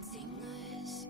singers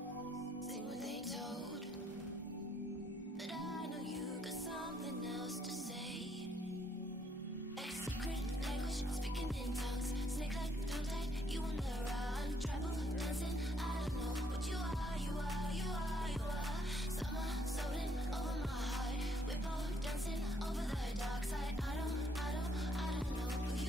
sing what they told. But I know you got something else to say. Like secret language, speaking in tongues, snake like you on the.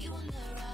You will never